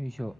よいしょ。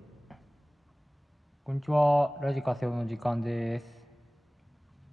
こんにちは。ラジカセオの時間です。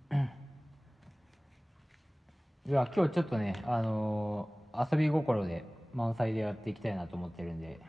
では今日ちょっとねあのー遊び心で満載でやっていきたいなと思ってるんで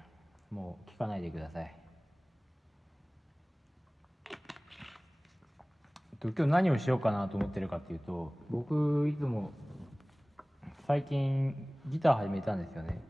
もう聞かないでください。今日何をしようかなと思ってるかっていうと僕いつも最近ギター始めたんですよね。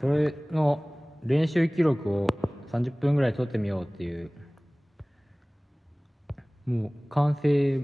それの練習記録を30分ぐらい撮ってみようっていう。もう完成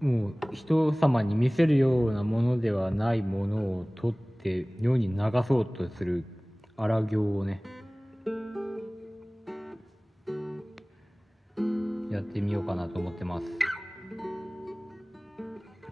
もう人様に見せるようなものではないものを撮って世に流そうとする荒行をねやってみようかなと思ってます。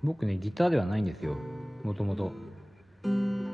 僕ねギターではないんですよもともと。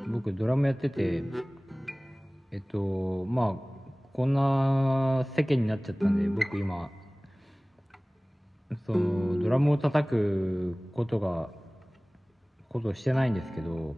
僕ドラムやっててえっとまあこんな世間になっちゃったんで僕今そのドラムを叩くことがことをしてないんですけど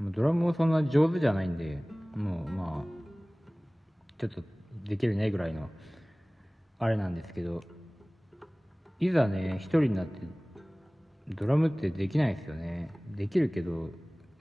ドラムもそんな上手じゃないんでもうまあちょっとできるねぐらいのあれなんですけどいざね一人になってドラムってできないですよね。できるけど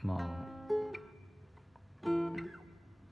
まあ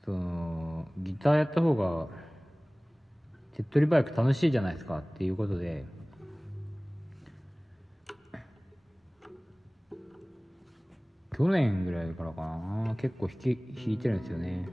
そのギターやった方が手っ取り早く楽しいじゃないですかっていうことで。去年ぐらいからかな。結構弾き弾いてるんですよね。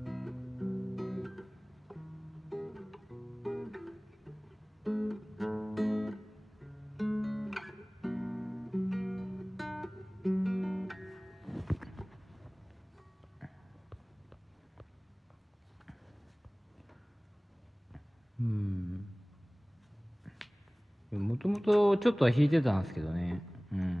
ちょっとは弾いてたんですけどね。うん。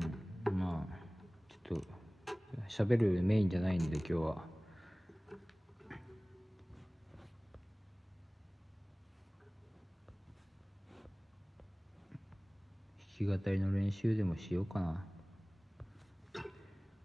まあちょっと喋るメインじゃないんで今日は。弾き語りの練習でもしようかな。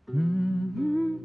うんうん。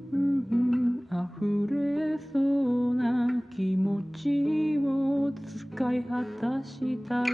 溢れそうな気持ちを使い果たしたら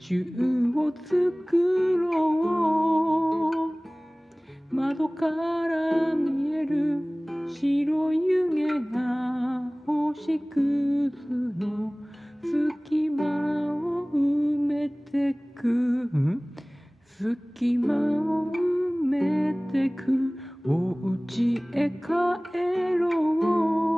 宙を作ろう。窓から見える白い湯気が星屑の月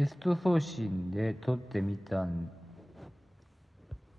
テスト送信で撮ってみたん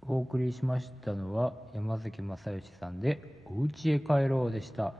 お送りしましたのは山崎正義さんで「お家へ帰ろう」でした。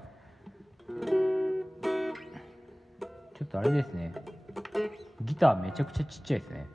ちょっとあれですね。ギターめちゃくちゃちっちゃいですね。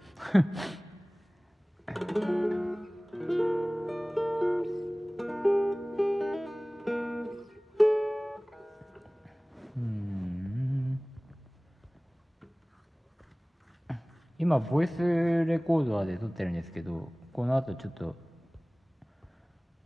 ボイスレコーダーで撮ってるんですけどこの後ちょっと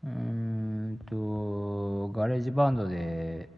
うんと GarageBand で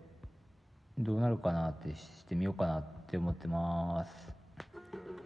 どうなるかなってしてみようかなって思ってます。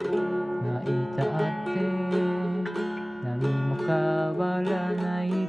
泣いたって何も変わらない。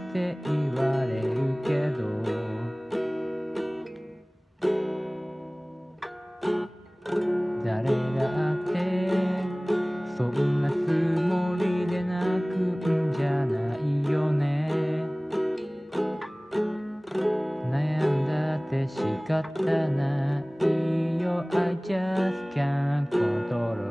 仕方ないよ I just can't control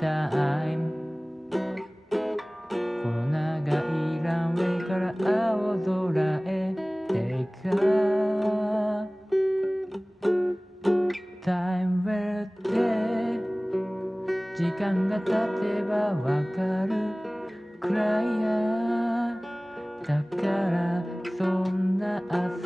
that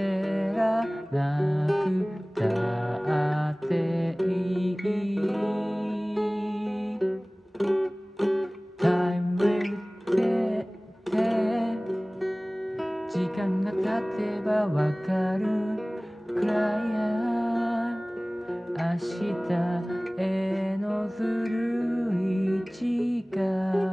手がなく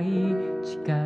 い誓い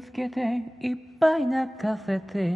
つけていっぱい泣かせて。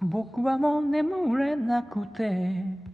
僕はもう眠れなくて。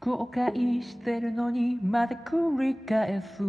後悔してるのにまた繰り返す。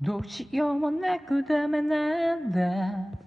どうしようもなくダメなんだ。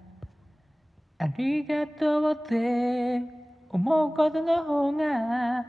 ありがとうって思うことの方が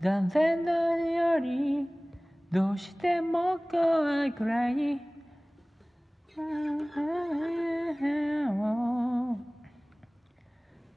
断然何よりどうしても怖いくらいに言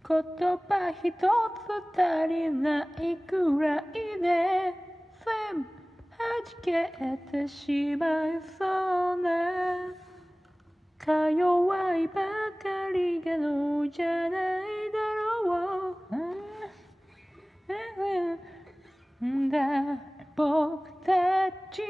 葉一つ足りないくらいで全部弾けてしまいそうな。か弱いばかりがのじゃないだろう。だ。僕たち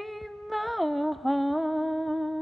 の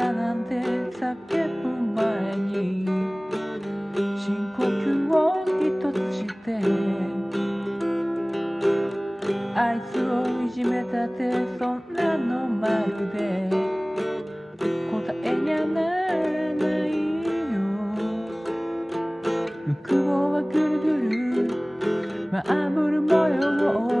雲はぐるぐる。まあぶる模様を。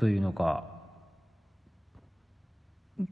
というのか。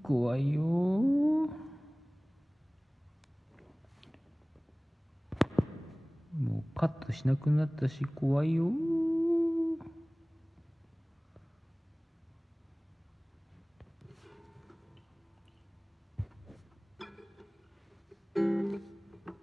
怖いよ。もうカットしなくなったし怖いよ。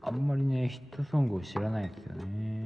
あんまりねヒットソングを知らないですよね。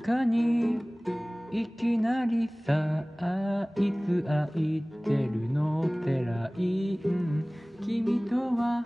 かにいきなりさあいつ空いてるのっていイ君とは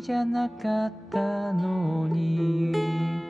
じゃなかったのに。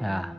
あ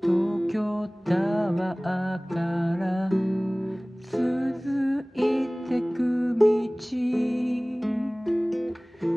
東京タワーから続いてく道。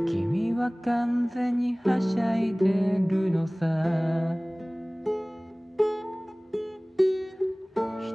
君は完全にはしゃいでるのさ。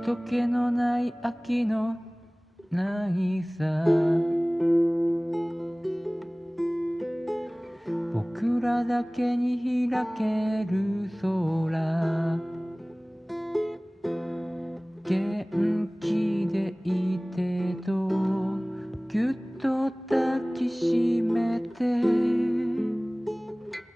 人気のない秋のないさ。僕らだけに開ける空。元気でいてとぎゅっと抱きしめて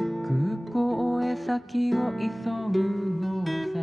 空港へ先を急ぐのさ。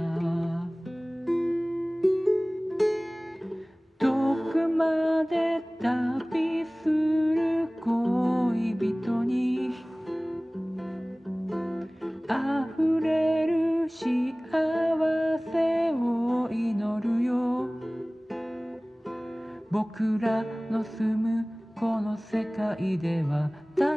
遠くまで旅する。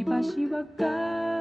しばし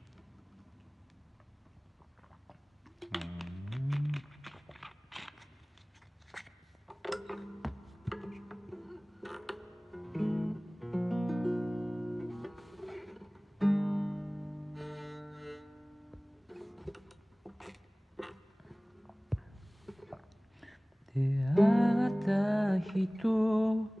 出会った人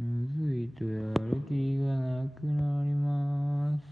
むずいとやる気がなくなります。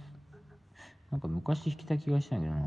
なんか昔弾きた気がしたんだけどな。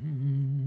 うん。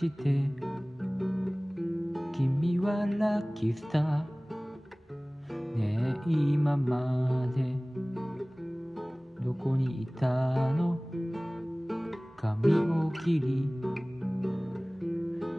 して。君はラッキースターねえ今まで。どこにいたの？髪を切り。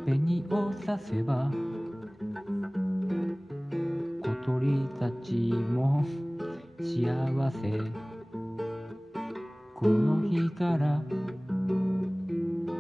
紅をさせば。小鳥たちも。幸せ。この日から。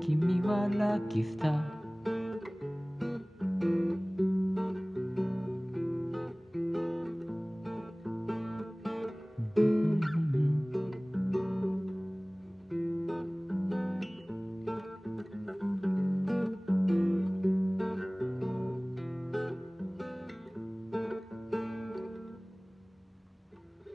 君 μαλακιστά.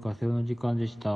か瀬の時間でした。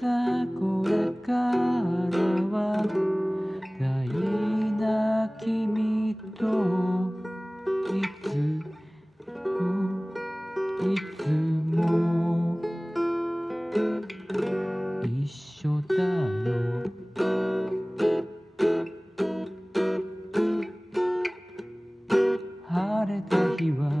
Shiva.